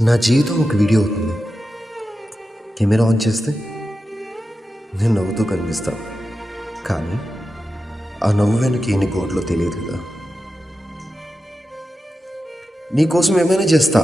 నా జీవితం ఒక వీడియో అవుతుంది. కెమెరా ఆన్ చేస్తే నేను నవ్వుతూ కనిపిస్తాను. కానీ ఆ నవ్వు వెనక ఎన్ని కోట్లో తెలియదు కదా. నీకోసం ఏమైనా చేస్తా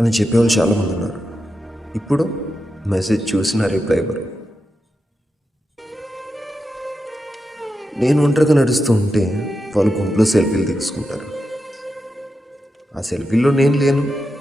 అని చెప్పేవాళ్ళు చాలామంది ఉన్నారు. ఇప్పుడు మెసేజ్ చూసిన రిప్లై ఇవ్వరు నేను ఒంటరిగా నడుస్తూ ఉంటే వాళ్ళు గుంపులో సెల్ఫీలు తీసుకుంటారు. ఆ సెల్ఫీల్లో నేను లేను.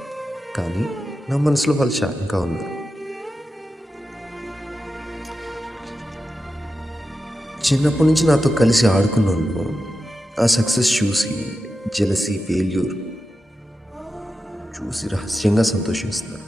కానీ నా మనసులో వాళ్ళు చా ఇంకా ఉన్నారు. చిన్నప్పటి నుంచి నాతో కలిసి ఆడుకున్న వాళ్ళు ఆ సక్సెస్ చూసి జెలసీ ఫెయిల్యూర్ చూసి రహస్యంగా సంతోషిస్తారు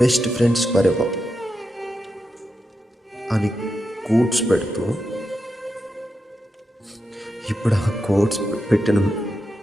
బెస్ట్ ఫ్రెండ్స్ ఫర్ ఎవర్ అని కోట్స్ పెడుతూ ఇప్పుడు ఆ కోట్స్ పెట్టిన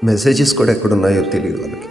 మెసేజెస్ కూడా ఎక్కడున్నాయో తెలియదు వాళ్ళకి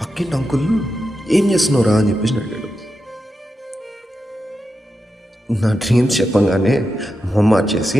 పక్కింటి అంకుల్ ఏం చేస్తున్నావురా? అని చెప్పేసి అడిగాడు. నా డ్రీమ్స్ చెప్పంగానే మొహం చేసి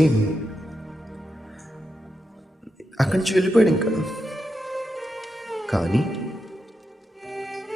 అక్కడి నుంచి వెళ్ళిపోయాడు ఇంకా. కానీ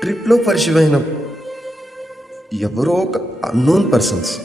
ట్రిప్లో పరిచయమైన ఎవరో ఒక అన్నోన్ పర్సన్స్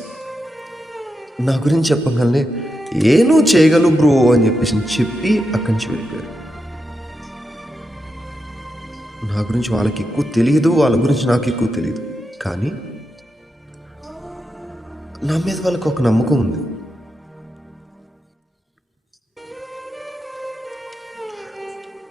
నా గురించి చెప్పగానే ఏ నువ్వు చేయగలవు బ్రో అని చెప్పేసి చెప్పి అక్కడి నుంచి వెళ్ళిపోయారు. నా గురించి వాళ్ళకి ఎక్కువ తెలియదు వాళ్ళ గురించి నాకు ఎక్కువ తెలియదు. కానీ నా మీద వాళ్ళకి ఒక నమ్మకం ఉంది.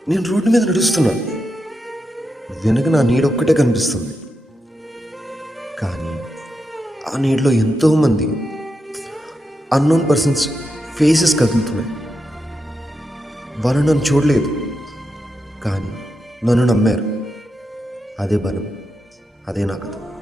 నేను రోడ్డు మీద నడుస్తున్నాను. వెనక నా నీడ ఒక్కటే కనిపిస్తుంది. కానీ ఆ నీడలో ఎంతోమంది అన్నోన్ పర్సన్స్ ఫేసెస్ కదులుతున్నాయి. వాళ్ళు నన్ను చూడలేదు. కానీ నన్ను నమ్మారు. అదే బలం. అదే నా కథ.